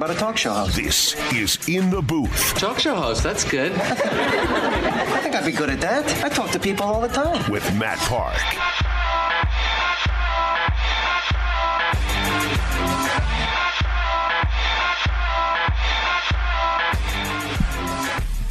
What about a talk show host? This is In the Booth Talk show host, that's good. I think I'd be good at that. I talk to people all the time. with Matt Park.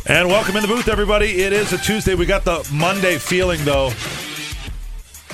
And welcome in the booth, everybody. It is a Tuesday. We got the Monday feeling, though.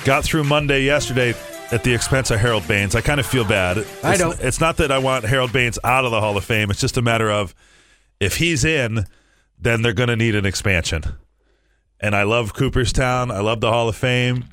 Got through Monday yesterday at the expense of Harold Baines. I kind of feel bad. It's, I don't. It's not that I want Harold Baines out of the Hall of Fame. It's just a matter of if he's in, then they're going to need an expansion. And I love Cooperstown. I love the Hall of Fame.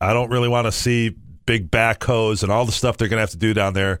I don't really want to see big backhoes and all the stuff they're going to have to do down there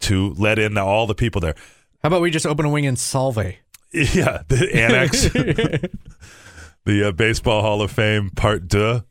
to let in all the people there. How about we just open a wing in Salve? Yeah, the annex, the uh, Baseball Hall of Fame Part Deux.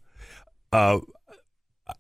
Uh,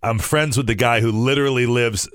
I'm friends with the guy who literally lives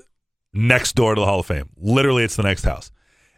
next door to the Hall of Fame. Literally, it's the next house,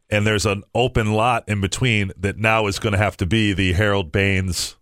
and there's an open lot in between that now is going to have to be the Harold Baines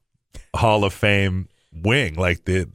Hall of Fame wing, like the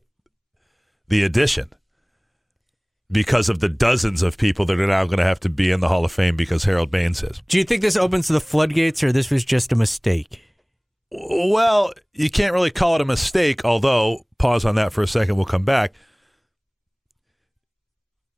the addition. Because of the dozens of people that are now going to have to be in the Hall of Fame because Harold Baines is. Do you think this opens the floodgates or this was just a mistake? Well, you can't really call it a mistake, although, pause on that for a second, we'll come back.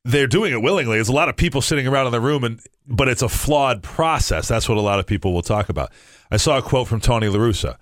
They're doing it willingly. There's a lot of people sitting around in the room, and but it's a flawed process. That's what a lot of people will talk about. I saw a quote from Tony LaRussa,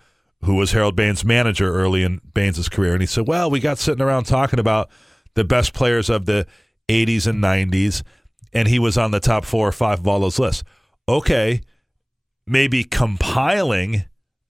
who was Harold Baines' manager early in Baines' career, and he said, Well, we got sitting around talking about the best players of the 80s and 90s, and he was on the top four or five of all those lists. Okay, maybe compiling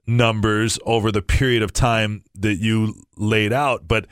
numbers over the period of time that you laid out, but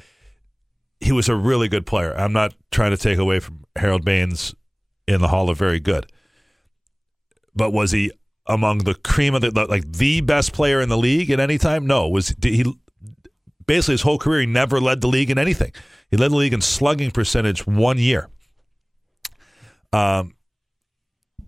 he was a really good player. I'm not trying to take away from Harold Baines in the Hall of Very Good, but was he among the cream of the like the best player in the league at any time? No. Was he basically his whole career he never led the league in anything. He led the league in slugging percentage one year. Um,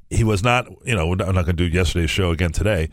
he was not. You know, I'm not going to do yesterday's show again today.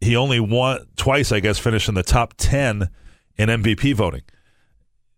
He only won twice, I guess, finished in the top ten in MVP voting.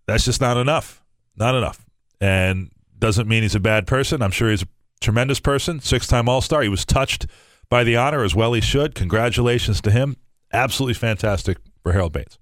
That's just not enough. Not enough. And doesn't mean he's a bad person. I'm sure he's a tremendous person. Six time All Star. He was touched by the honor as well he should. Congratulations to him. Absolutely fantastic for Harold Baines.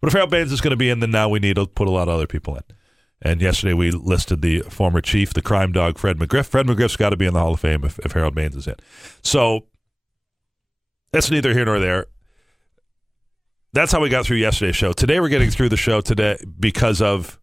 But if Harold Baines is going to be in, then now we need to put a lot of other people in. And yesterday we listed the former chief, the crime dog, Fred McGriff. Fred McGriff's got to be in the Hall of Fame if, if Harold Baines is in. So that's neither here nor there. That's how we got through yesterday's show. Today we're getting through the show today because of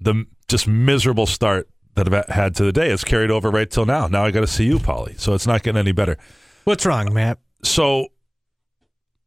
the just miserable start that I've had to the day. It's carried over right till now. Now I got to see you, Polly. So it's not getting any better. What's wrong, Matt? So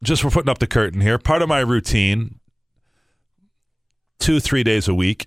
just for putting up the curtain here, part of my routine, two, three days a week.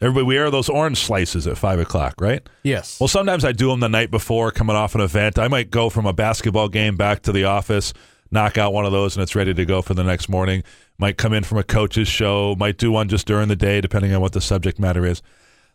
Everybody, we air those orange slices at five o'clock, right? Yes. Well, sometimes I do them the night before, coming off an event. I might go from a basketball game back to the office, knock out one of those, and it's ready to go for the next morning. Might come in from a coach's show. Might do one just during the day, depending on what the subject matter is.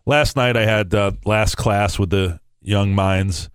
Last night I had uh, last class with the young minds.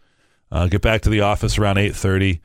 Uh, get back to the office around eight thirty.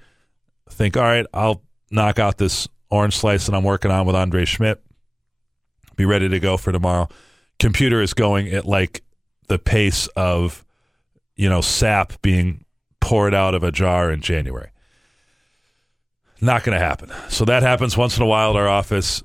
Think, all right, I'll knock out this orange slice that I'm working on with Andre Szmyt. Be ready to go for tomorrow. Computer is going at like the pace of, you know, sap being poured out of a jar in January. Not going to happen. So that happens once in a while at our office.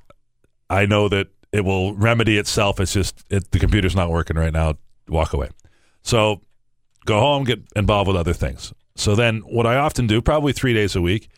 I know that it will remedy itself. It's just it, the computer's not working right now. Walk away. So go home, get involved with other things. So then, what I often do, probably three days a week,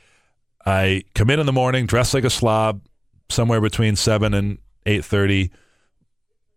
I come in in the morning, dress like a slob, somewhere between seven and eight thirty.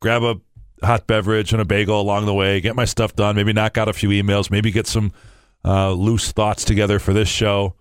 Grab a hot beverage and a bagel along the way. Get my stuff done. Maybe knock out a few emails. Maybe get some uh, loose thoughts together for this show,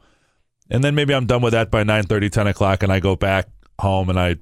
and then maybe I'm done with that by 9, 10 o'clock, and I go back home and I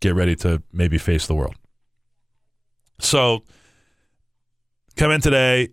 get ready to maybe face the world. So, come in today.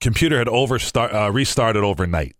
Computer had over uh, restarted overnight.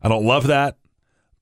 I don't love that,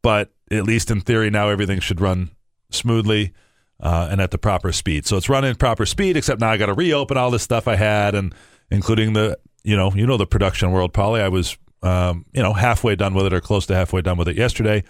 but at least in theory, now everything should run smoothly uh, and at the proper speed. So it's running at proper speed, except now I got to reopen all this stuff I had, and including the you know you know the production world. Probably I was um, you know halfway done with it or close to halfway done with it yesterday,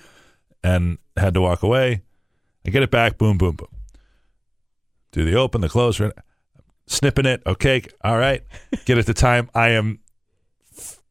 and had to walk away. I get it back, boom, boom, boom. Do the open, the close, snipping it. Okay, all right. Get it to time. I am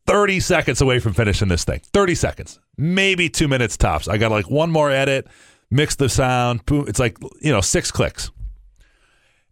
30 seconds away from finishing this thing. 30 seconds, maybe two minutes tops. I got like one more edit, mix the sound. Boom. It's like, you know, six clicks.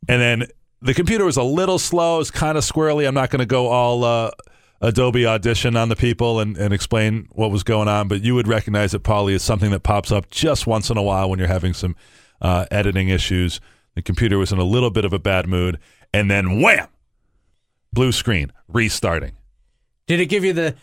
And then the computer was a little slow. It's kind of squirrely. I'm not going to go all uh, Adobe Audition on the people and, and explain what was going on, but you would recognize it probably as something that pops up just once in a while when you're having some uh, editing issues. The computer was in a little bit of a bad mood. And then wham! Blue screen, restarting. Did it give you the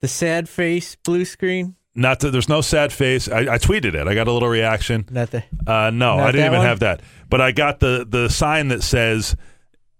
the sad face blue screen? Not that there's no sad face. I, I tweeted it. I got a little reaction. Not the Uh, no, Not I didn't even one? have that. But I got the the sign that says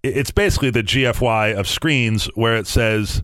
it's basically the GFY of screens where it says,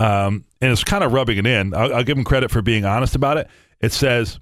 um, and it's kind of rubbing it in. I'll, I'll give them credit for being honest about it. It says,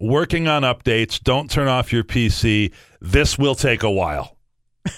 working on updates. Don't turn off your PC. This will take a while,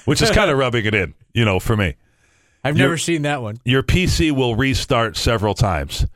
which is kind of rubbing it in, you know, for me I've You're- never seen that one. your PC will restart several times.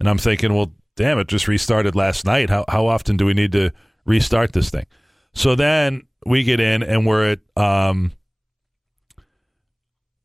And I'm thinking, well, damn, it just restarted last night. How how often do we need to restart this thing? So then we get in and we're at um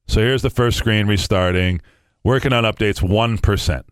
so here's the first screen restarting, working on updates 1%.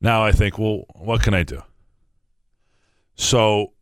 Now I think, well, what can I do? So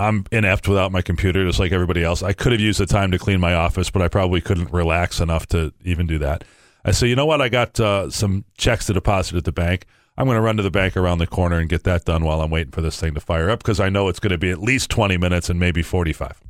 I'm inept without my computer, just like everybody else. I could have used the time to clean my office, but I probably couldn't relax enough to even do that. I say, you know what? I got uh, some checks to deposit at the bank. I'm going to run to the bank around the corner and get that done while I'm waiting for this thing to fire up because I know it's going to be at least 20 minutes and maybe 45.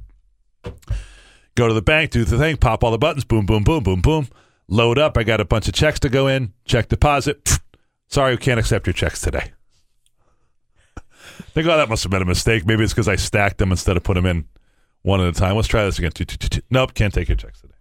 Go to the bank, do the thing, pop all the buttons, boom, boom, boom, boom, boom. Load up. I got a bunch of checks to go in. Check deposit. Sorry, we can't accept your checks today. Think, oh, that must have been a mistake. Maybe it's because I stacked them instead of put them in one at a time. Let's try this again. Nope, can't take your checks today.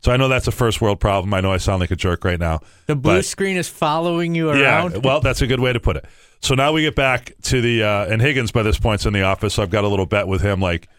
So I know that's a first world problem. I know I sound like a jerk right now. The blue but- screen is following you around. Yeah, well, that's a good way to put it. So now we get back to the uh, and Higgins by this point's in the office. So I've got a little bet with him, like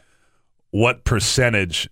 what percentage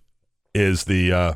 is the uh,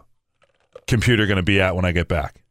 computer going to be at when I get back?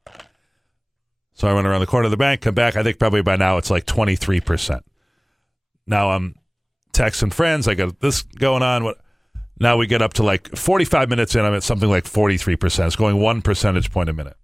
So I run around the corner of the bank, come back. I think probably by now it's like twenty three percent. Now I'm texting friends. I got this going on. What? Now we get up to like forty five minutes in. I'm at something like forty three percent. It's going one percentage point a minute.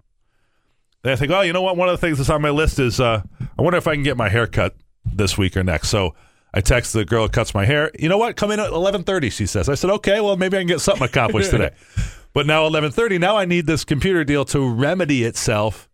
Then I think, oh, you know what? One of the things that's on my list is uh, I wonder if I can get my hair cut this week or next. So I text the girl who cuts my hair. You know what? Come in at eleven thirty. She says. I said, okay. Well, maybe I can get something accomplished today. but now eleven thirty. Now I need this computer deal to remedy itself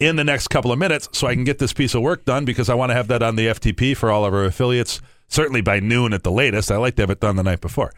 in the next couple of minutes, so I can get this piece of work done because I want to have that on the FTP for all of our affiliates. Certainly by noon at the latest. I like to have it done the night before.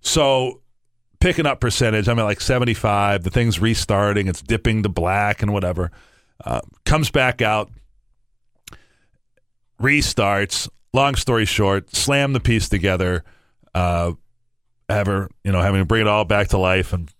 So picking up percentage. I'm at like 75. The thing's restarting. It's dipping to black and whatever. Uh, comes back out, restarts. Long story short, slam the piece together. Uh, have you know, having to bring it all back to life and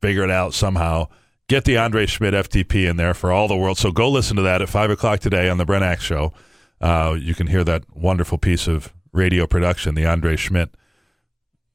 figure it out somehow. Get the Andre Szmyt FTP in there for all the world. So go listen to that at five o'clock today on the Brent Axe Show. Uh, you can hear that wonderful piece of radio production, the Andre Szmyt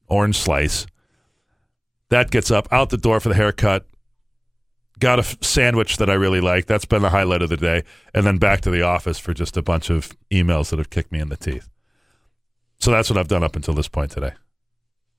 Orange Slice. That gets up out the door for the haircut. Got a f- sandwich that I really like. That's been the highlight of the day. And then back to the office for just a bunch of emails that have kicked me in the teeth. So that's what I've done up until this point today.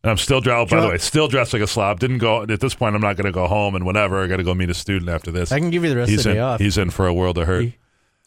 And I'm still dressed, by the way, still dressed like a slob. Didn't go, at this point, I'm not going to go home and whatever. I got to go meet a student after this. I can give you the rest he's of the in, day off. He's in for a world of hurt. You-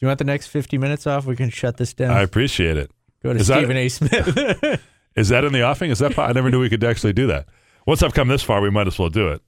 you want the next 50 minutes off? We can shut this down. I appreciate it. Go to Is that- Stephen A. Smith. Is that in the offing? Is that? I never knew we could actually do that. Once I've come this far, we might as well do it.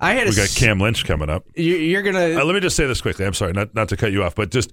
I had a We got s- Cam Lynch coming up. you- You're gonna. Uh, let me just say this quickly. I'm sorry, not not to cut you off, but just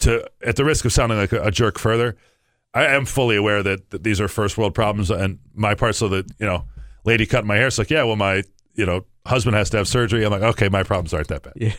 to at the risk of sounding like a, a jerk further, I am fully aware that, that these are first world problems, and my part. So that you know, lady cutting my hair, it's like, yeah, well, my you know husband has to have surgery. I'm like, okay, my problems aren't that bad, Yeah.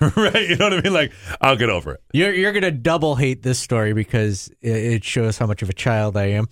right? You know what I mean? Like, I'll get over it. You're you're gonna double hate this story because it, it shows how much of a child I am.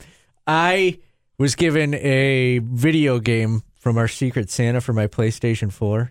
I was given a video game from our Secret Santa for my PlayStation 4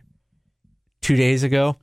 two days ago,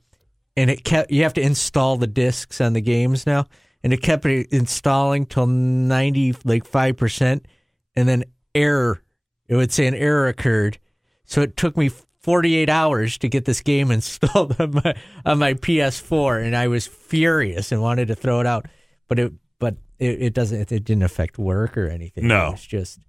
and it kept. You have to install the discs on the games now, and it kept installing till ninety like five percent, and then error. It would say an error occurred, so it took me forty eight hours to get this game installed on my on my PS4, and I was furious and wanted to throw it out, but it but it, it doesn't it didn't affect work or anything. No. it's just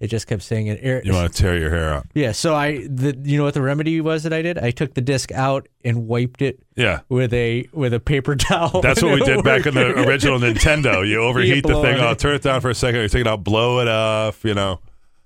it just kept saying it. Error. You want to tear your hair out? Yeah, so I the you know what the remedy was that I did? I took the disc out and wiped it Yeah. with a with a paper towel. That's what we did back in the original Nintendo. You overheat the thing. Oh, turn it down for a second. You take it out, blow it off. You know,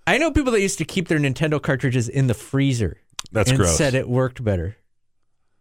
I know people that used to keep their Nintendo cartridges in the freezer. That's and gross. Said it worked better.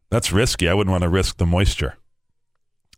that's risky. I wouldn't want to risk the moisture.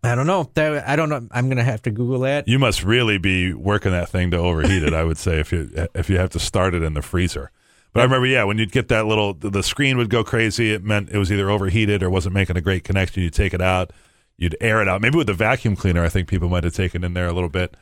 I don't know. I don't know. I'm gonna have to Google that. You must really be working that thing to overheat it. I would say if you if you have to start it in the freezer. But I remember, yeah, when you'd get that little, the screen would go crazy. It meant it was either overheated or wasn't making a great connection. You'd take it out, you'd air it out. Maybe with the vacuum cleaner, I think people might have taken in there a little bit,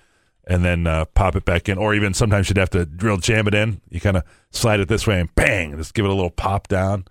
and then uh, pop it back in. Or even sometimes you'd have to drill jam it in. You kind of slide it this way and bang, just give it a little pop down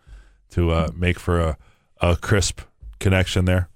to uh, make for a, a crisp connection there.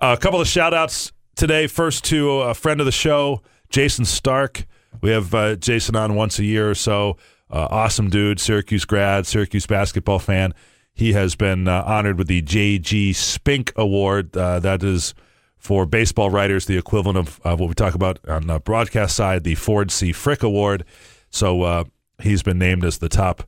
Uh, a couple of shout outs today. First to a friend of the show, Jayson Stark. We have uh, Jayson on once a year or so. Uh, awesome dude, Syracuse grad, Syracuse basketball fan. He has been uh, honored with the J.G. Spink Award. Uh, that is for baseball writers, the equivalent of uh, what we talk about on the broadcast side, the Ford C. Frick Award. So uh, he's been named as the top,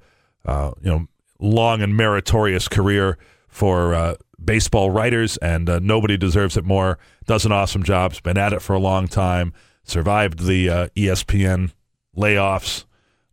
you know, long and meritorious career for baseball writers, and uh, nobody deserves it more. Does an awesome job. Has been at it for a long time. Survived the uh, ESPN layoffs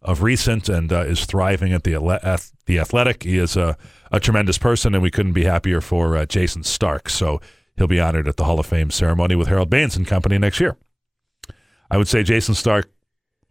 of recent, and uh, is thriving at the at the Athletic. He is a, a tremendous person, and we couldn't be happier for uh, Jayson Stark. So he'll be honored at the Hall of Fame ceremony with Harold Baines and company next year. I would say Jayson Stark.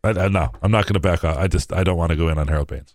I, I, no, I'm not going to back off. I just I don't want to go in on Harold Baines.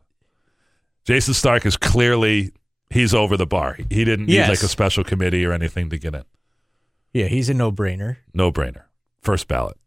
Jayson Stark is clearly he's over the bar. He didn't need Yes. like a special committee or anything to get in. Yeah, he's a no brainer. No brainer. First ballot.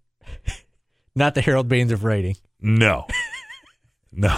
Not the Harold Baines of writing. No. no.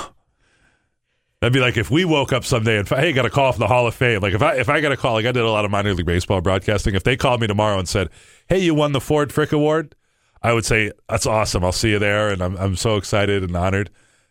That'd be like if we woke up someday and hey, got a call from the Hall of Fame. Like if I if I got a call, like I did a lot of minor league baseball broadcasting. If they called me tomorrow and said, "Hey, you won the Ford Frick Award," I would say, "That's awesome. I'll see you there," and I'm I'm so excited and honored.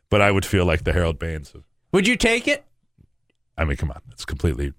But I would feel like the Harold Baines. Of, Would you take it? I mean, come on, it's completely,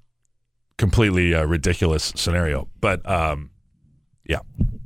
completely uh, ridiculous scenario. But um, yeah.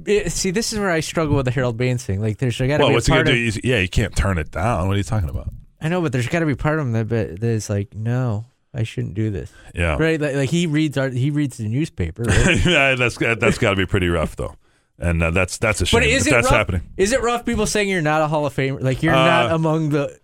Eh, See, this is where I struggle with the Harold Baines thing. Like, there's got to Well, be a what's he gonna of. do? Yeah, you can't turn it down. What are you talking about? I know, but there's got to be part of him that that is like, no, I shouldn't do this. Yeah. Right? Like, like he reads our, he reads the newspaper. Right? yeah, that's that's got to be pretty rough though, and uh, that's that's a shame. but is if it that's rough? happening. Is it rough? People saying you're not a Hall of Famer, like you're Uh, not among the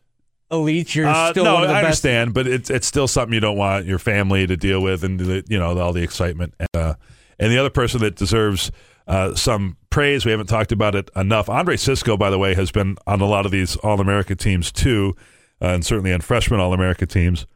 elites. You're Uh, still no, one of the I best. understand, but it's it's still something you don't want your family to deal with, and the, you know all the excitement. And, uh, and the other person that deserves uh, some praise, we haven't talked about it enough. Andre Cisco, by the way, has been on a lot of these All America teams too, uh, and certainly on freshman All America teams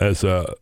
as a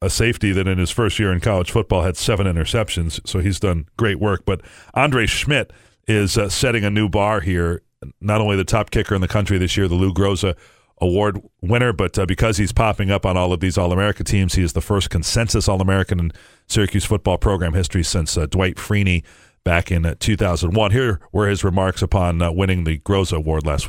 a safety that in his first year in college football had seven interceptions. So he's done great work. But Andre Szmyt is uh, setting a new bar here. Not only the top kicker in the country this year, the Lou Groza Award winner, but uh, because he's popping up on all of these All America teams, he is the first consensus All American in Syracuse football program history since uh, Dwight Freeney back in uh, 2001. Here were his remarks upon uh, winning the Groza Award last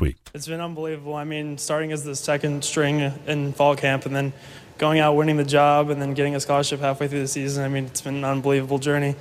week. It's been unbelievable. I mean, starting as the second string in fall camp and then going out winning the job and then getting a scholarship halfway through the season. I mean, it's been an unbelievable journey.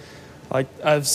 Like I've,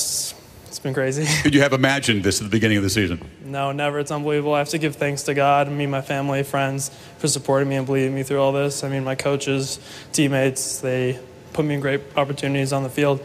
it's been crazy. Could you have imagined this at the beginning of the season? no, never. It's unbelievable. I have to give thanks to God and me, my family, friends for supporting me and believing me through all this. I mean, my coaches, teammates, they put me in great opportunities on the field,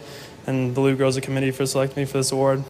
and the Lou Groza committee for selecting me for this award.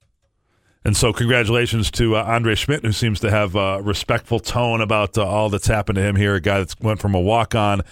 And so, congratulations to uh, Andre Szmyt, who seems to have a respectful tone about uh, all that's happened to him here. A guy that's went from a walk on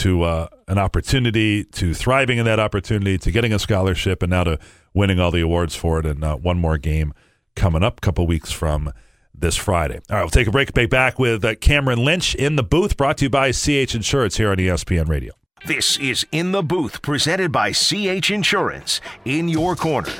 to uh, an opportunity, to thriving in that opportunity, to getting a scholarship, and now to winning all the awards for it. And uh, one more game coming up a couple weeks from this Friday. All right, we'll take a break. Be back with uh, Cameron Lynch in the booth, brought to you by CH Insurance here on ESPN Radio. This is In the Booth, presented by CH Insurance. In your corner.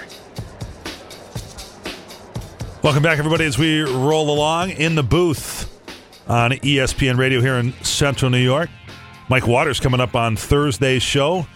Welcome back, everybody, as we roll along in the booth on ESPN Radio here in Central New York. Mike Waters coming up on Thursday's show.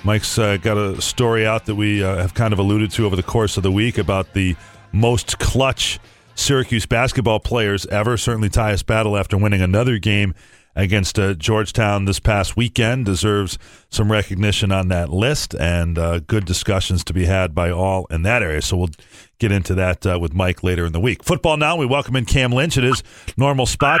Mike's uh, got a story out that we uh, have kind of alluded to over the course of the week about the most clutch Syracuse basketball players ever. Certainly, Tyus Battle, after winning another game against uh, Georgetown this past weekend, deserves some recognition on that list and uh, good discussions to be had by all in that area. So we'll get into that uh, with Mike later in the week. Football now, we welcome in Cam Lynch. It is normal spot.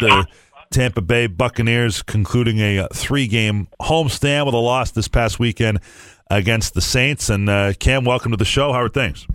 The Tampa Bay Buccaneers concluding a uh, three game homestand with a loss this past weekend against the Saints. And uh, Cam, welcome to the show. How are things?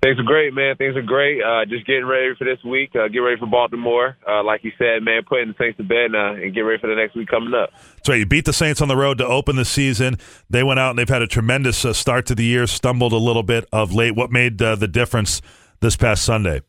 Things are great, man. Things are great. Uh, just getting ready for this week. Uh, get ready for Baltimore. Uh, like you said, man, putting the Saints to bed uh, and get ready for the next week coming up. So you beat the Saints on the road to open the season. They went out and they've had a tremendous uh, start to the year. Stumbled a little bit of late. What made uh, the difference this past Sunday?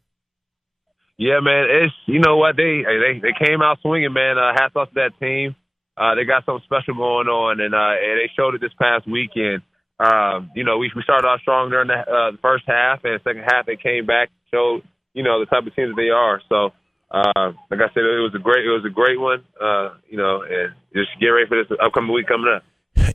Yeah, man. It's you know what they they they came out swinging, man. Uh, hats off to that team. Uh, they got something special going on, and uh, and they showed it this past weekend. Um, you know, we we started off strong during the, uh, the first half, and second half they came back, showed you know the type of team that they are. So, uh, like I said, it was a great it was a great one. Uh, you know, and just get ready for this upcoming week coming up.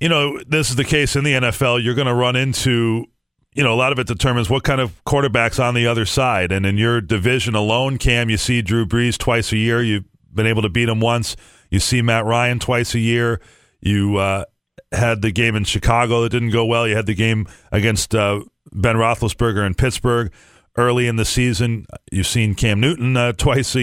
You know, this is the case in the NFL. You're going to run into you know, a lot of it determines what kind of quarterbacks on the other side. And in your division alone, Cam, you see Drew Brees twice a year. You've been able to beat him once. You see Matt Ryan twice a year. You uh, had the game in Chicago that didn't go well. You had the game against uh, Ben Roethlisberger in Pittsburgh early in the season. You've seen Cam Newton uh, twice a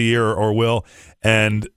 year or will, and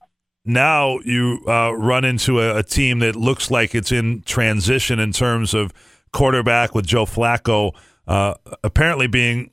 now you uh, run into a, a, team that looks like it's in transition in terms of quarterback with Joe Flacco uh, apparently being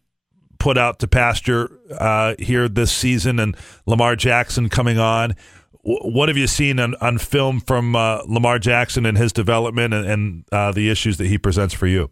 put out to pasture uh, here this season, and Lamar Jackson coming on what have you seen on, on film from uh, Lamar Jackson and his development and, and uh, the issues that he presents for you?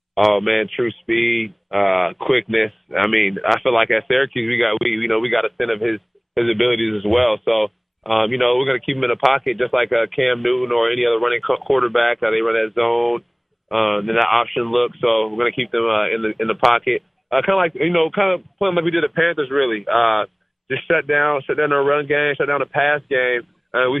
Oh man, true speed, uh, quickness. I mean, I feel like at Syracuse we got we you know we got a sense of his his abilities as well. So um, you know we're gonna keep him in the pocket just like uh, Cam Newton or any other running quarterback. Uh, they run that zone, uh, then that option look. So we're gonna keep them uh, in the in the pocket, uh, kind of like you know kind of playing like we did the Panthers really. Uh, just shut down, shut down our run game, shut down the pass game, and we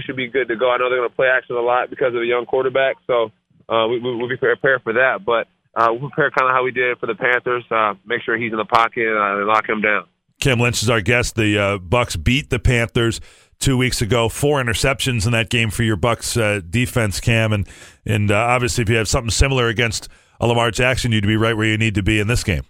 should be good to go. I know they're going to play action a lot because of the young quarterback, so uh, we, we'll be prepared for that. But uh, we'll prepare kind of how we did for the Panthers. Uh, make sure he's in the pocket uh, and lock him down. Cam Lynch is our guest. The uh, Bucks beat the Panthers two weeks ago. Four interceptions in that game for your Bucks uh, defense, Cam, and and uh, obviously if you have something similar against a Lamar Jackson, you'd be right where you need to be in this game.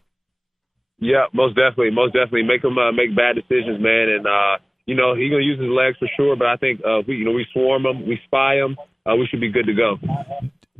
Yeah, most definitely, most definitely. Make him uh, make bad decisions, man. And uh, you know he's gonna use his legs for sure. But I think uh, we, you know, we swarm him, we spy him. Uh, we should be good to go.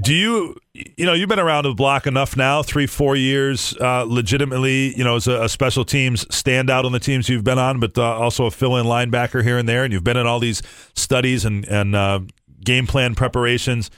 Do you, you know, you've been around the block enough now, three, four years, uh, legitimately, you know, as a, a, special teams standout on the teams you've been on, but uh, also a fill-in linebacker here and there, and you've been in all these studies and and uh, game plan preparations.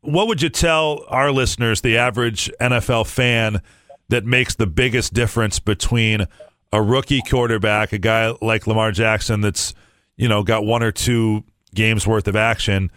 What would you tell our listeners, the average NFL fan? that makes the biggest difference between a rookie quarterback, a guy like Lamar Jackson that's, you know, got one or two games worth of action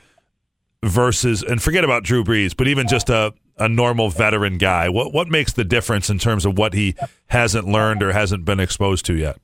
versus and forget about Drew Brees, but even just a, a normal veteran guy. What what makes the difference in terms of what he hasn't learned or hasn't been exposed to yet?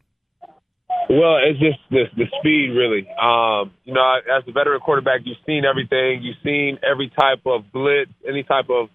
Well, it's just the the speed, really. Um, you know, as a veteran quarterback, you've seen everything. You've seen every type of blitz, any type of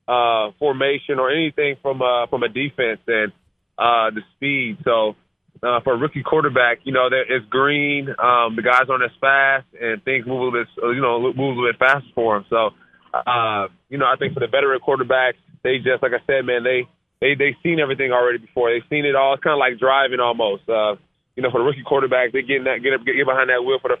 uh, formation or anything from uh, from a defense and uh, the speed. So uh, for a rookie quarterback, you know, there, it's green. Um, the guys aren't as fast, and things move a little bit, you know, move a little bit faster for him. So, uh, you know, I think for the veteran quarterbacks, they just like I said, man, they they they seen everything already before. They've seen it all. It's kind of like driving almost. Uh, you know, for the rookie quarterback, they get that get get behind that wheel for the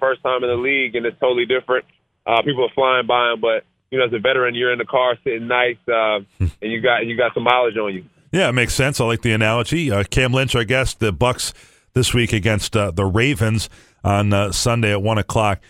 first time in the league, and it's totally different. Uh, people are flying by them, but you know, as a veteran, you're in the car sitting nice, uh, and you got you got some mileage on you. Yeah, it makes sense. I like the analogy. Uh, Cam Lynch, I guess the Bucks this week against uh, the Ravens on uh, Sunday at one o'clock.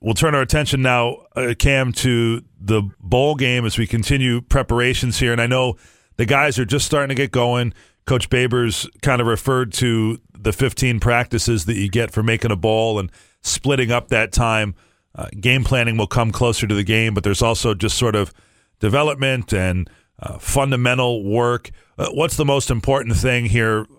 We'll turn our attention now, uh, Cam, to the bowl game as we continue preparations here. And I know the guys are just starting to get going. Coach Babers kind of referred to the 15 practices that you get for making a bowl and splitting up that time uh, game planning will come closer to the game, but there's also just sort of development and uh, fundamental work. Uh, what's the most important thing here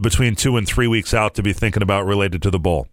between two and three weeks out to be thinking about related to the bowl?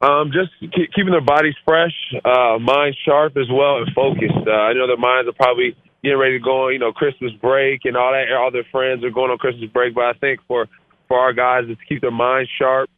Um, just keeping their bodies fresh, uh, minds sharp as well, and focused. Uh, I know their minds are probably getting ready to go on, you know, Christmas break and all that. All their friends are going on Christmas break. But I think for for our guys is to keep their minds sharp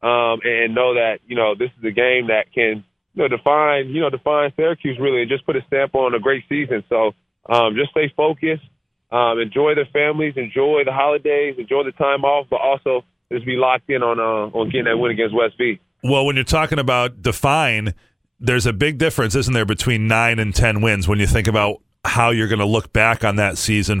um, and know that you know this is a game that can you know define you know define Syracuse really and just put a stamp on a great season. So um, just stay focused, um, enjoy their families, enjoy the holidays, enjoy the time off, but also just be locked in on uh, on getting that win against West V. Well, when you're talking about define, there's a big difference, isn't there, between nine and ten wins when you think about how you're going to look back on that season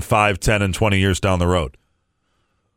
five, ten, and twenty years down the road.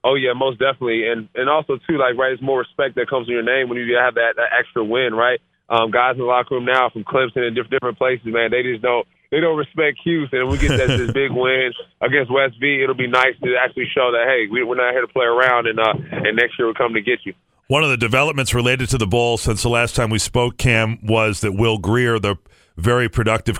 Oh yeah, most definitely, and and also too, like right, it's more respect that comes in your name when you have that, that extra win, right? Um, guys in the locker room now from Clemson and different different places, man, they just don't they don't respect Houston. And we get that this big win against West V, it'll be nice to actually show that hey, we, we're not here to play around, and uh, and next year we're coming to get you. One of the developments related to the bowl since the last time we spoke, Cam, was that Will Grier, the very productive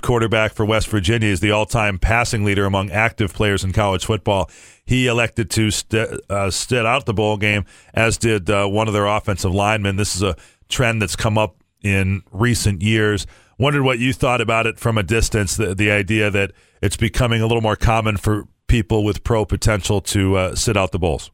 quarterback for West Virginia, is the all-time passing leader among active players in college football. He elected to st- uh, sit out the bowl game, as did uh, one of their offensive linemen. This is a trend that's come up in recent years. Wondered what you thought about it from a distance. The, the idea that it's becoming a little more common for people with pro potential to uh, sit out the bowls.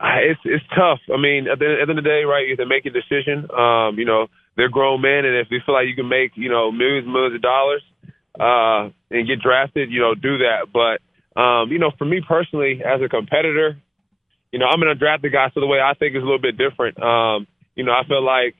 It's it's tough. I mean, at the, at the end of the day, right? You have to make a decision. Um, you know, they're grown men, and if you feel like you can make you know millions, millions of dollars, uh, and get drafted, you know, do that. But um, you know, for me personally, as a competitor, you know, I'm an undrafted guy, so the way I think is a little bit different. Um, you know, I feel like,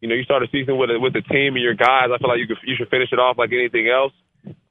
you know, you start a season with a, with the team and your guys. I feel like you could, you should finish it off like anything else.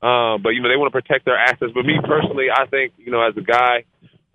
Um, but you know, they want to protect their assets. But me personally, I think, you know, as a guy,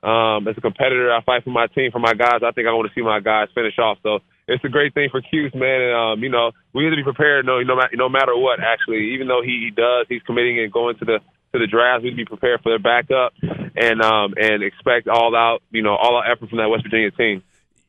um, as a competitor, I fight for my team, for my guys. I think I want to see my guys finish off. So it's a great thing for Cuse, man. And um, you know, we have to be prepared. No, no, no matter what. Actually, even though he, he does, he's committing and going to the to the draft. We'd be prepared for their backup and um, and expect all out, you know, all out effort from that West Virginia team.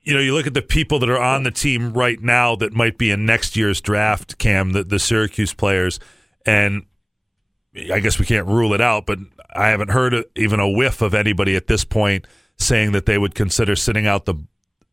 You know, you look at the people that are on the team right now that might be in next year's draft, Cam, the, the Syracuse players, and I guess we can't rule it out, but I haven't heard even a whiff of anybody at this point saying that they would consider sitting out the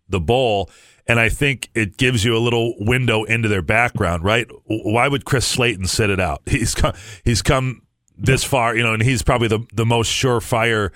the bowl. And I think it gives you a little window into their background, right? Why would Chris Slayton sit it out? He's come, he's come this far, you know, and he's probably the the most surefire,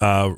uh,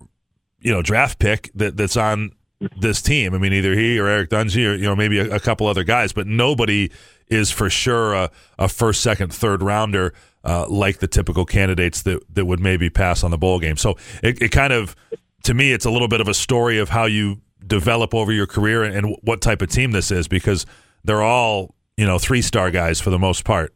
you know, draft pick that that's on this team. I mean, either he or Eric Dungey or you know maybe a, a couple other guys, but nobody is for sure a, a first, second, third rounder uh, like the typical candidates that that would maybe pass on the bowl game. So it, it kind of, to me, it's a little bit of a story of how you develop over your career and, and what type of team this is because they're all you know three star guys for the most part.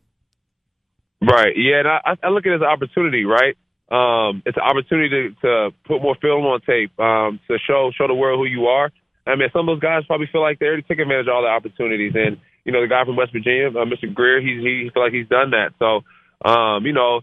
Right. Yeah, and I, I look at it as an opportunity, right? Um, it's an opportunity to, to put more film on tape, um, to show show the world who you are. I mean, some of those guys probably feel like they already took advantage of all the opportunities, and you know, the guy from West Virginia, uh, Mr. Grier, he's he feel like he's done that. So, um, you know,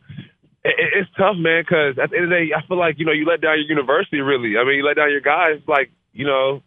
it, it's tough, man, because at the end of the day, I feel like you know you let down your university. Really, I mean, you let down your guys. Like, you know,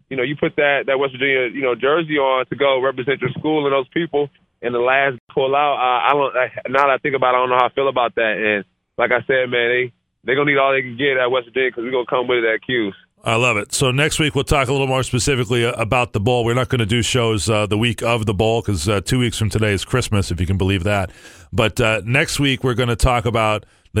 you know, you put that that West Virginia, you know, jersey on to go represent your school and those people, and the last pull out. Uh, I don't. Now that I think about, it, I don't know how I feel about that. And like I said, man, they they're gonna need all they can get at West Virginia because we're gonna come with it at Cuse. I love it. So next week we'll talk a little more specifically about the bowl. We're not going to do shows uh, the week of the bowl because uh, two weeks from today is Christmas, if you can believe that. But uh, next week we're going to talk about the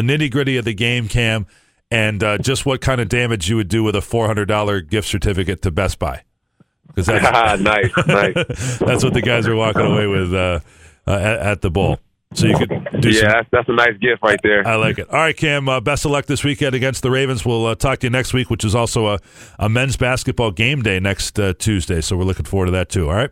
nitty gritty of the game, Cam, and uh, just what kind of damage you would do with a four hundred dollar gift certificate to Best Buy. Because that's nice, nice. that's what the guys are walking away with uh, uh, at, at the bowl. So you could do yeah, some, that's, that's a nice gift right there. I like it. All right, Cam. Uh, best of luck this weekend against the Ravens. We'll uh, talk to you next week, which is also a, a men's basketball game day next uh, Tuesday. So we're looking forward to that too. All right.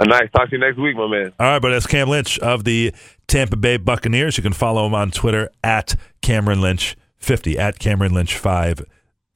A nice. Talk to you next week, my man. All right, but that's Cam Lynch of the Tampa Bay Buccaneers. You can follow him on Twitter at Cameron Lynch fifty at Cameron Lynch five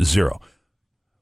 zero.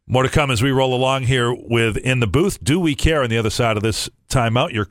More to come as we roll along here with in the booth. Do we care on the other side of this timeout? Your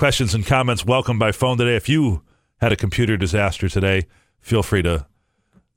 questions and comments welcome by phone today. If you had a computer disaster today, feel free to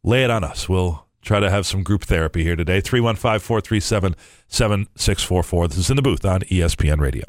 lay it on us. We'll try to have some group therapy here today. 315 437 7644. This is in the booth on ESPN Radio.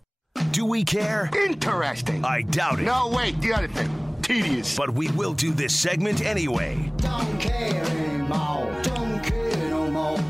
Do we care? Interesting. I doubt it. No, wait, the other thing. Tedious. But we will do this segment anyway. Don't care anymore. Don't care no more.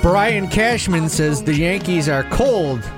Brian Cashman says the Yankees are cold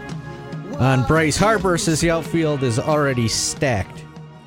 on Bryce Harper says the outfield is already stacked.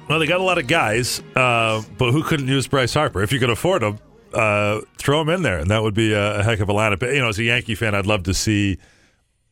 Well, they got a lot of guys, uh, but who couldn't use Bryce Harper? If you could afford him, uh, throw him in there, and that would be a, a heck of a lineup. You know, as a Yankee fan, I'd love to see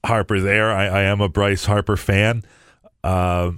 Harper there. I, I am a Bryce Harper fan, uh,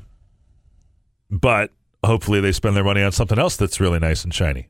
but hopefully they spend their money on something else that's really nice and shiny.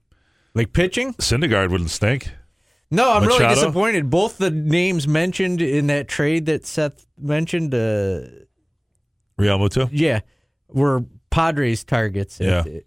Like pitching? Syndergaard wouldn't stink. No, I'm really disappointed. Both the names mentioned in that trade that Seth mentioned, uh, Realmuto. yeah, were Padres targets. Yeah. at-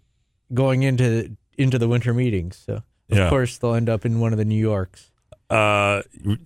going into into the winter meetings. So of Yeah. course they'll end up in one of the New Yorks. Uh,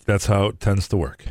that's how it tends to work.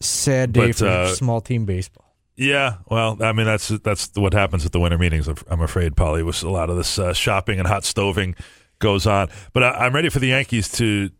Sad day But, for uh, small team baseball. Yeah, well, I mean that's that's what happens at the winter meetings. I'm afraid, Polly, was a lot of this uh, shopping and hot stoving goes on. But I, I'm ready for the Yankees to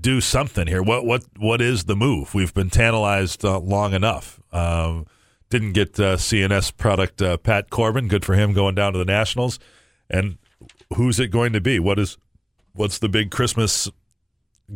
do something here. What what what is the move? We've been tantalized uh, long enough. Um, didn't get uh, CNS product uh, Pat Corbin. Good for him going down to the Nationals. And who's it going to be? What is what's the big Christmas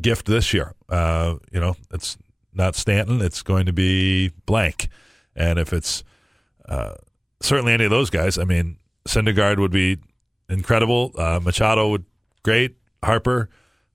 gift this year? Uh, you know, it's not Stanton. It's going to be blank. And if it's uh, certainly any of those guys, I mean, Syndergaard would be incredible. Uh, Machado great. Harper.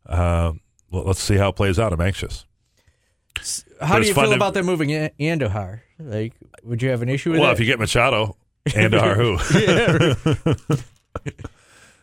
Uh, well, let's see how it plays out. I'm anxious. How do you feel to- about them moving A- Andujar? Like, would you have an issue with it? Well, that? if you get Machado and Har who,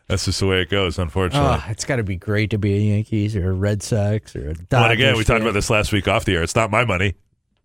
that's just the way it goes. Unfortunately. Ah, it's got to be great to be a Yankees or a Red Sox or a Dodgers. But again, we talked about this last week off the air. It's not my money.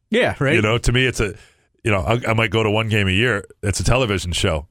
Yeah, right. You know, to me, it's a, you know, I, I might go to one game a year. It's a television show,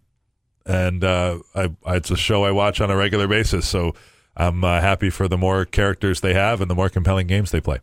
and uh, I, it's a show I watch on a regular basis. So I'm uh, happy for the more characters they have and the more compelling games they play.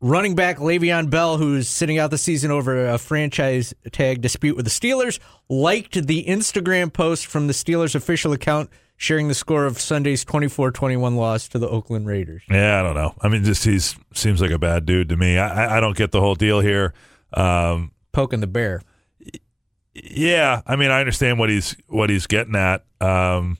Running back Le'Veon Bell, who's sitting out the season over a franchise tag dispute with the Steelers, liked the Instagram post from the Steelers official account sharing the score of Sunday's 24-21 loss to the Oakland Raiders. Yeah, I don't know. I mean, just he seems like a bad dude to me. I, I- don't get the whole deal here. Um, Poking the bear. Yeah, I mean, I understand what he's what he's getting at. Um,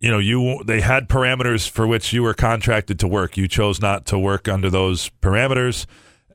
you know, you they had parameters for which you were contracted to work. You chose not to work under those parameters,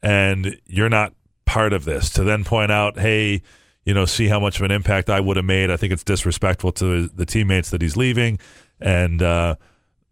and you're not part of this. To then point out, hey, you know, see how much of an impact I would have made. I think it's disrespectful to the teammates that he's leaving, and uh,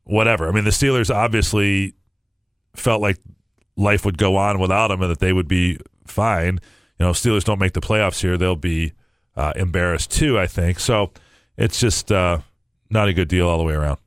whatever. I mean, the Steelers obviously felt like life would go on without him and that they would be fine. You know, Steelers don't make the playoffs here, they'll be uh, embarrassed too. I think so. It's just uh, not a good deal all the way around.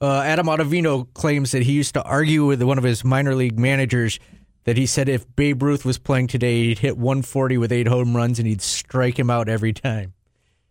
Uh, Adam Ottavino claims that he used to argue with one of his minor league managers that he said if Babe Ruth was playing today, he'd hit 140 with eight home runs and he'd strike him out every time.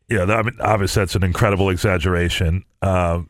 Yeah, that, I mean, obviously that's an incredible exaggeration. Um,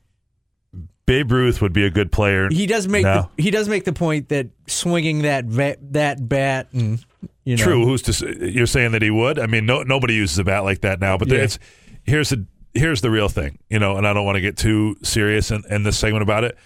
Babe Ruth would be a good player. He does make now. the, he does make the point that swinging that va- that bat and you know True. Who's to? You're saying that he would? I mean, no, nobody uses a bat like that now. But Yeah. it's here's the here's the real thing, you know. And I don't want to get too serious in, in this segment about it.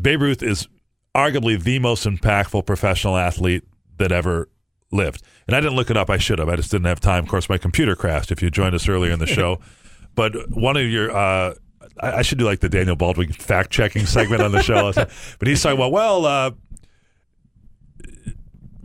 Babe Ruth is arguably the most impactful professional athlete that ever lived. And I didn't look it up. I should have. I just didn't have time. Of course, my computer crashed. If you joined us earlier in the show, but one of your. Uh, I I should do like the Daniel Baldwin fact checking segment on the show. But he's talking about, well, uh,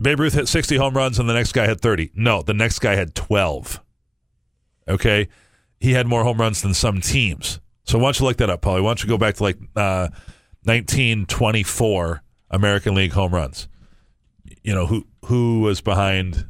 Babe Ruth hit 60 home runs and the next guy had 30. No, the next guy had 12. Okay? He had more home runs than some teams. So why don't you look that up, Paulie? Why don't you go back to like uh, 1924 American League home runs? You know, who who was behind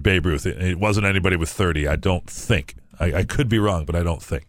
Babe Ruth? It, it wasn't anybody with 30, I don't think. I, I could be wrong, but I don't think.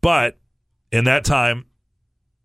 But in that time,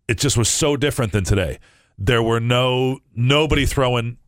it just was so different than today. There were no nobody throwing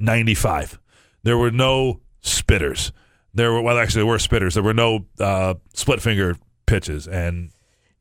95. There were no spitters. There were well, actually, there were spitters. There were no uh, split finger pitches and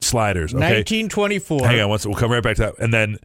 sliders. Okay, 1924. hang on, once we'll come right back to that. And then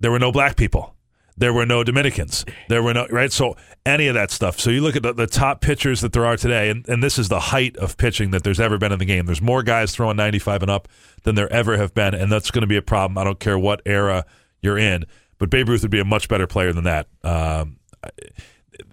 there were no black people. There were no Dominicans. There were no right. So any of that stuff. So you look at the, the top pitchers that there are today, and, and this is the height of pitching that there's ever been in the game. There's more guys throwing 95 and up than there ever have been, and that's going to be a problem. I don't care what era you're in, but Babe Ruth would be a much better player than that. Um,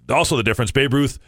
also, the difference: Babe Ruth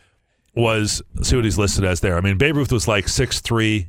was let's see what he's listed as there. I mean, Babe Ruth was like six three.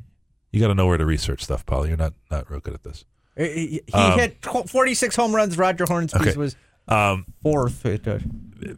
You got to know where to research stuff, Paul. You're not not real good at this. He, he Um, hit 46 home runs. Roger Hornsby Okay. was Um, fourth. Uh,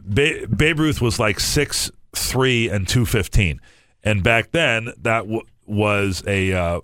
ba- Babe Ruth was like six three and two fifteen, and back then that w- was a uh,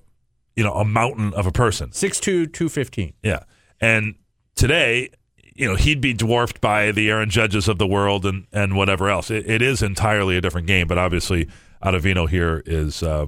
you know a mountain of a person. Six two two fifteen. Yeah, and today, you know, he'd be dwarfed by the Aaron Judges of the world and and whatever else. It, it is entirely a different game, but obviously, Ottavino here is uh,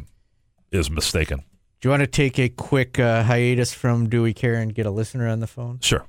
is mistaken. Do you want to take a quick uh, hiatus from Do We Care and get a listener on the phone? Sure.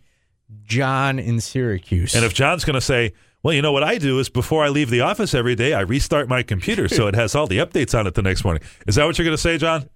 John in Syracuse. And if John's going to say, well, you know what I do is before I leave the office every day, I restart my computer so it has all the updates on it the next morning. Is that what you're going to say, John?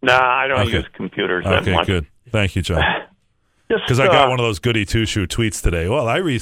Nah, I don't Okay. use computers that Okay, much. good. Thank you, John. Because I got one of those goody two shoe tweets today. Well, I re.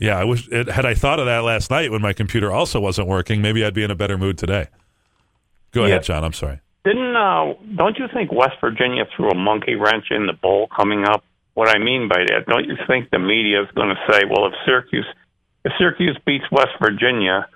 Yeah, I wish it, had I thought of that last night when my computer also wasn't working. Maybe I'd be in a better mood today. Go Yeah. ahead, John. I'm sorry. Didn't uh, don't you think West Virginia threw a monkey wrench in the bowl coming up? What I mean by that, don't you think the media is going to say, well, if Syracuse if Syracuse beats West Virginia,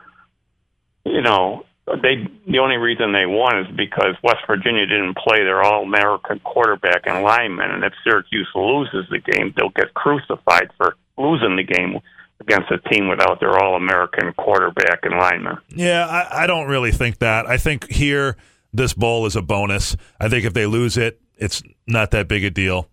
you know, they the only reason they won is because West Virginia didn't play their All American quarterback and lineman, and if Syracuse loses the game, they'll get crucified for losing the game against a team without their All American quarterback and lineman. Yeah, I, I don't really think that. I think here this bowl is a bonus. I think if they lose it, it's not that big a deal.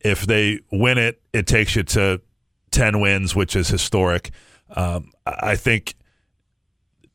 If they win it, it takes you to ten wins, which is historic. Um, I I think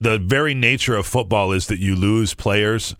the very nature of football is that you lose players.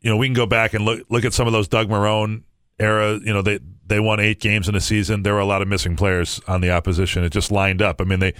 You know, we can go back and look look at some of those Doug Marrone era. You know, they they won eight games in a season. There were a lot of missing players on the opposition. It just lined up. I mean, they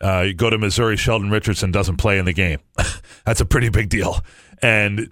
uh, you go to Missouri. Sheldon Richardson doesn't play in the game. That's a pretty big deal, and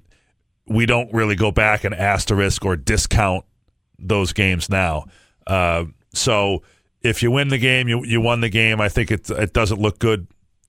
we don't really go back and asterisk or discount those games now. Uh, so if you win the game, you you won the game. I think it it doesn't look good,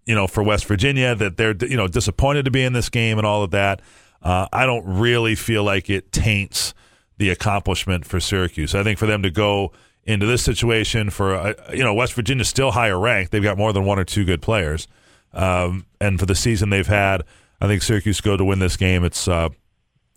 you know, for West Virginia that they're you know disappointed to be in this game and all of that. Uh, I don't really feel like it taints the accomplishment for Syracuse. I think for them to go into this situation for uh, you know West Virginia's still higher ranked. They've got more than one or two good players, um, and for the season they've had, I think Syracuse go to win this game. It's uh,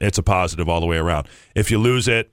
it's a positive all the way around. If you lose it,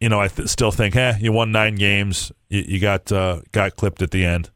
you know I th- still think, hey, you won nine games, you, you got uh, got clipped at the end.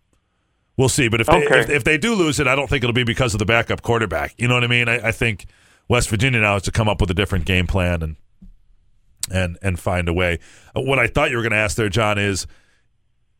We'll see, but if they Okay. if, if they do lose it, I don't think it'll be because of the backup quarterback. You know what I mean? I, I think West Virginia now has to come up with a different game plan and and and find a way. Uh, What I thought you were going to ask there, John, is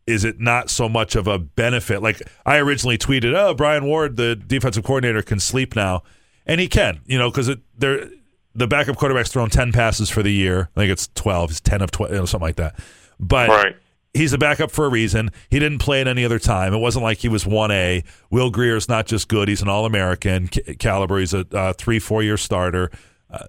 is it not so much of a benefit? Like I originally tweeted, "Oh, Brian Ward, the defensive coordinator, can sleep now," and he can, you know, because they're the backup quarterback's thrown ten passes for the year. I think it's twelve. He's ten of twelve, you know, something like that. But Right. He's a backup for a reason. He didn't play at any other time. It wasn't like he was one A. Will Grier's not just good; he's an All American ca- caliber. He's a uh, three, four year starter, uh,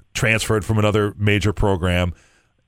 transferred from another major program.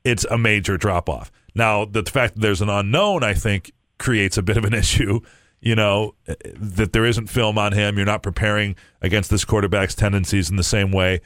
It's a major drop off. Now, the fact that there's an unknown, I think, creates a bit of an issue. You know eh, that there isn't film on him. You're not preparing against this quarterback's tendencies in the same way.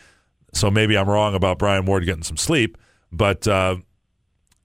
So maybe I'm wrong about Brian Ward getting some sleep, but uh,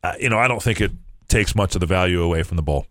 uh, you know I don't think it takes much of the value away from the bowl.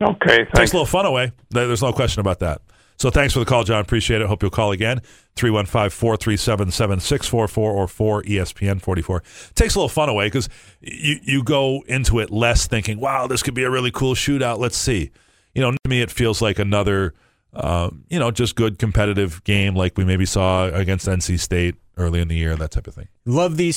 Okay, Takes a little fun away. There's no question about that. So thanks for the call, John. Appreciate it. Hope you'll call again. 315 437 7644 or 4 ESPN 44. Takes a little fun away because you, you go into it less thinking, wow, this could be a really cool shootout. Let's see. You know, to me, it feels like another, um, you know, just good competitive game like we maybe saw against NC State early in the year, that type of thing. Love these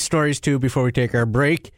stories too. Before we take our break,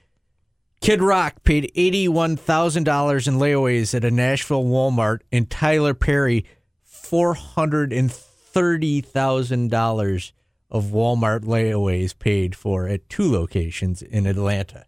Kid Rock paid eighty-one thousand dollars in layaways at a Nashville Walmart, and Tyler Perry four hundred and thirty thousand dollars of Walmart layaways paid for at two locations in Atlanta.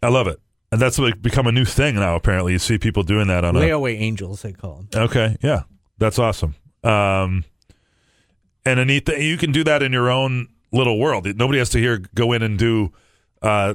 I love it. And that's become a new thing now, apparently. You see people doing that on a. Layaway angels, they call them. Okay, yeah, that's awesome. Um, and a neat thing, you can do that in your own little world. Nobody has to here go in and do, uh,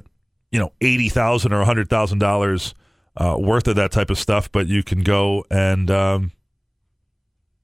you know, eighty thousand or a hundred thousand dollars uh, worth of that type of stuff. But you can go and, um,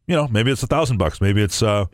you know, maybe it's a thousand bucks. Maybe it's uh,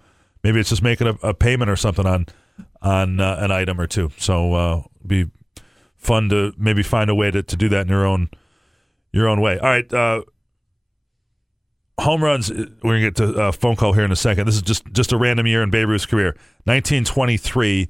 maybe it's just making a, a payment or something on on uh, an item or two. So uh, be fun to maybe find a way to, to do that in your own your own way. All right. Uh, home runs. uh, We're gonna get to a phone call here in a second. This is just just a random year in Babe Ruth's career. 1923.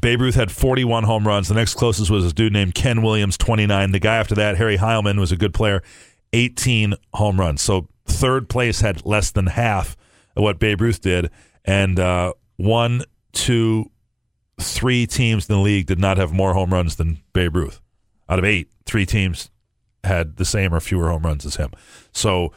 Babe Ruth had 41 home runs. The next closest was a dude named Ken Williams, 29. The guy after that, Harry Heilmann, was a good player, 18 home runs. So third place had less than half of what Babe Ruth did. And uh, one, two, three teams in the league did not have more home runs than Babe Ruth. Out of eight, three teams had the same or fewer home runs as him. So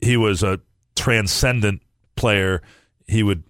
he was a transcendent player. He would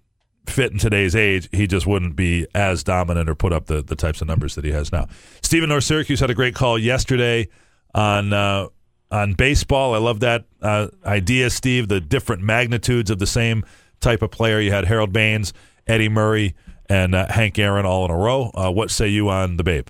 fit in today's age. He just wouldn't be as dominant or put up the, the types of numbers that he has now. Stephen North Syracuse had a great call yesterday on uh, on baseball. I love that uh, idea, Steve. The different magnitudes of the same type of player. You had Harold Baines, Eddie Murray, and uh, Hank Aaron all in a row. Uh, what say you on the Babe?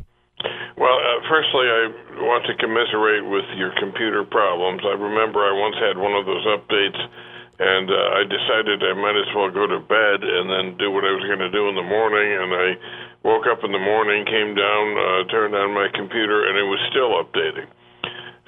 Well, uh, firstly, I want to commiserate with your computer problems. I remember I once had one of those updates, and uh, I decided I might as well go to bed and then do what I was going to do in the morning. And I woke up in the morning, came down, uh, turned on my computer, and it was still updating.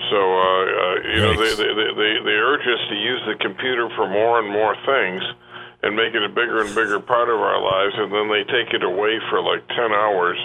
So, uh, uh, you know, they, they, they, they urge us to use the computer for more and more things and make it a bigger and bigger part of our lives, and then they take it away for like 10 hours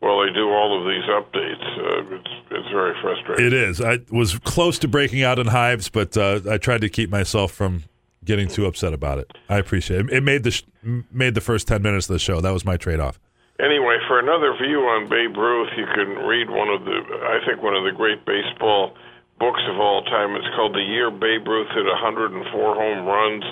while they do all of these updates. Uh, it's, it's very frustrating. It is. I was close to breaking out in hives, but uh, I tried to keep myself from getting too upset about it. I appreciate it. It made the sh- made the first ten minutes of the show. That was my trade off. Anyway, for another view on Babe Ruth, you can read one of the, I think, one of the great baseball books of all time. It's called The Year Babe Ruth Hit 104 Home Runs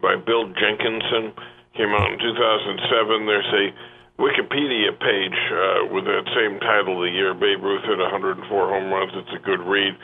by Bill Jenkinson. Came out in 2007. There's a Wikipedia page uh, with that same title, The Year Babe Ruth Hit 104 Home Runs. It's a good read.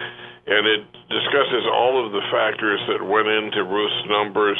And it discusses all of the factors that went into Ruth's numbers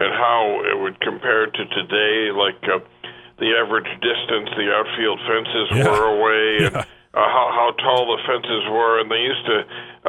and how it would compare to today, like uh, the average distance the outfield fences Yeah. were away and Yeah. uh, how, how tall the fences were. And they used to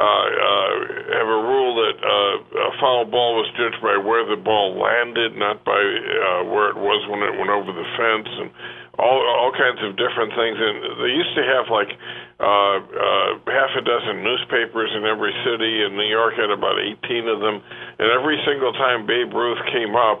uh, uh, have a rule that uh, a foul ball was judged by where the ball landed, not by uh, where it was when it went over the fence, and all all kinds of different things. And they used to have like uh, uh, half a dozen newspapers in every city, and New York had about 18 of them. And every single time Babe Ruth came up,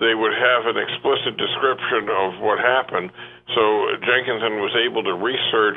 they would have an explicit description of what happened. So Jenkinson was able to research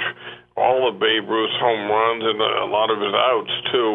all of Babe Ruth's home runs and a lot of his outs too,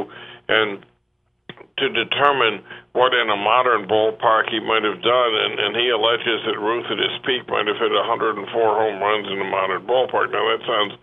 and to determine what in a modern ballpark he might have done. And, and he alleges that Ruth at his peak might have hit 104 home runs in a modern ballpark. Now that sounds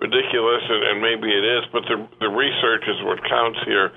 ridiculous, and, and maybe it is, but the the research is what counts here.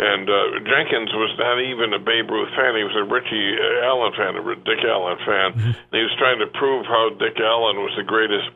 And uh, Jenkins was not even a Babe Ruth fan; he was a Richie Allen fan, a Dick Allen fan. And he was trying to prove how Dick Allen was the greatest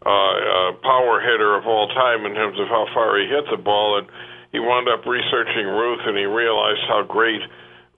uh, uh, power hitter of all time in terms of how far he hit the ball. And he wound up researching Ruth, and he realized how great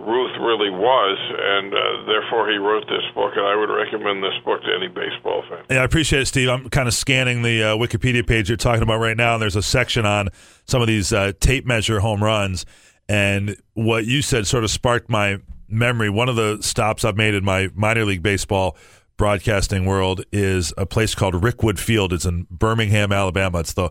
Ruth really was, and uh, therefore he wrote this book. And I would recommend this book to any baseball fan. Yeah, I appreciate it, Steve. I'm kind of scanning the uh, Wikipedia page you're talking about right now, and there's a section on some of these uh, tape measure home runs. And what you said sort of sparked my memory. One of the stops I've made in my minor league baseball broadcasting world is a place called Rickwood Field. It's in Birmingham, Alabama. It's the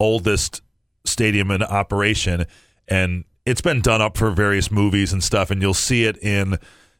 oldest stadium in operation, and it's been done up for various movies and stuff. And you'll see it in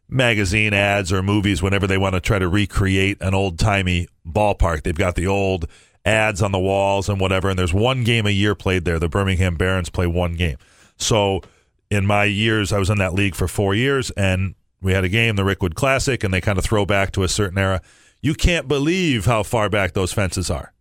magazine ads or movies whenever they want to try to recreate an old timey ballpark. They've got the old ads on the walls and whatever. And there's one game a year played there. The Birmingham Barons play one game. So in my years, I was in that league for four years, and we had a game, the Rickwood Classic, and they kind of throw back to a certain era. You can't believe how far back those fences are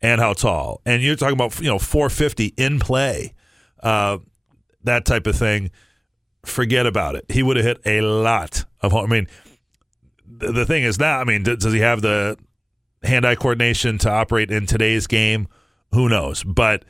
and how tall. And you're talking about, you know, 450 in play, uh, that type of thing. Forget about it. He would have hit a lot of home. I mean, the, the thing is now, I mean, does, he have the hand eye coordination to operate in today's game? Who knows? But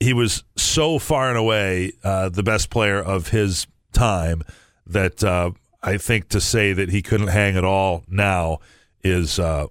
he was so far and away uh, the best player of his time that uh, I think to say that he couldn't hang at all now is uh,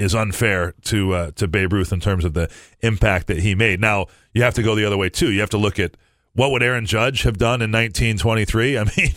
is unfair to uh, to Babe Ruth in terms of the impact that he made. Now you have to go the other way too. You have to look at what would Aaron Judge have done in 1923. I mean,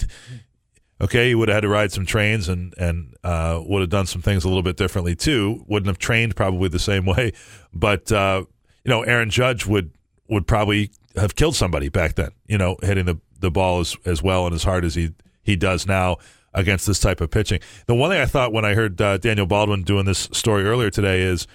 okay, he would have had to ride some trains and and uh, would have done some things a little bit differently too. Wouldn't have trained probably the same way, but uh, you know, Aaron Judge would would probably have killed somebody back then. You know, hitting the the ball as as well and as hard as he he does now against this type of pitching. The one thing I thought when I heard uh, Daniel Baldwin doing this story earlier today is,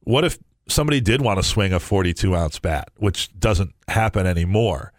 what if somebody did want to swing a 42 ounce bat, which doesn't happen anymore?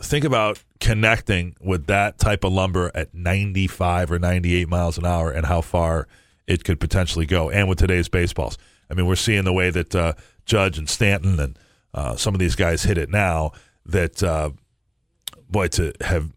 think about connecting with that type of lumber at 95 or 98 miles an hour and how far it could potentially go. And with today's baseballs, I mean, we're seeing the way that uh, Judge and Stanton and uh, some of these guys hit it now. That uh, boy, to have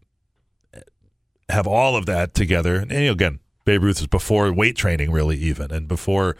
have all of that together, and, again, Babe Ruth is before weight training, really, even, and before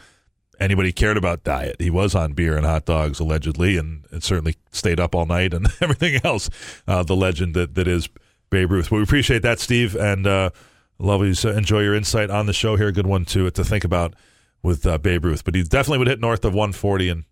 anybody cared about diet. He was on beer and hot dogs allegedly, and, and certainly stayed up all night and everything else. Uh, the legend that, that is Babe Ruth. Well, we appreciate that, Steve, and uh, love you. So enjoy your insight on the show here. Good one to to think about with uh, Babe Ruth, but he definitely would hit north of 140 and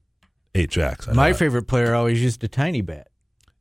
eight jacks. I My favorite player always used a tiny bat.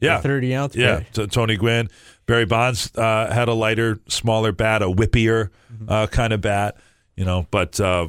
Yeah, 30 ounce Yeah. T- Tony Gwynn, Barry Bonds uh, had a lighter, smaller bat, a whippier Mm-hmm. uh, kind of bat. You know, but uh,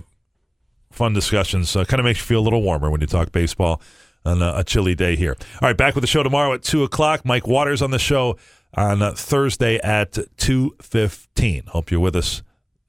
fun discussions. Uh, kind of makes you feel a little warmer when you talk baseball on a, a chilly day here. All right, back with the show tomorrow at two o'clock. Mike Waters on the show on uh, Thursday at two fifteen. Hope you're with us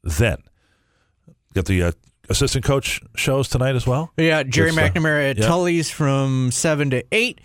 then. Got the uh, assistant coach shows tonight as well. Yeah, Gerry. McNamara at Yeah. Tully's from 7 to 8.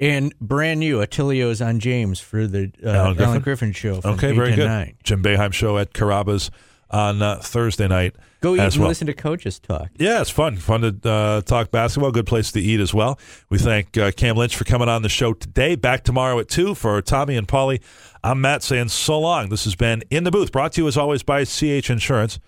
And brand new, Attilio's on James for the uh, Allen Allen, Griffin? Griffin. show Okay, 8 very good. 9. Jim Boeheim show at Carrabba's on uh, Thursday night. Go eat and well. listen to coaches talk. Yeah, it's fun. Fun to uh, talk basketball. Good place to eat as well. We thank uh, Cam Lynch for coming on the show today. Back tomorrow at 2 for Tommy and Polly. I'm Matt saying so long. This has been In the Booth, brought to you as always by CH Insurance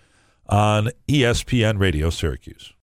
on ESPN Radio Syracuse.